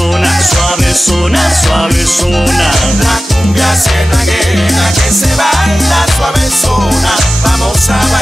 suave suena, suave suena. La cumbia se cenaguera que se baila suave suena, vamos a bailar.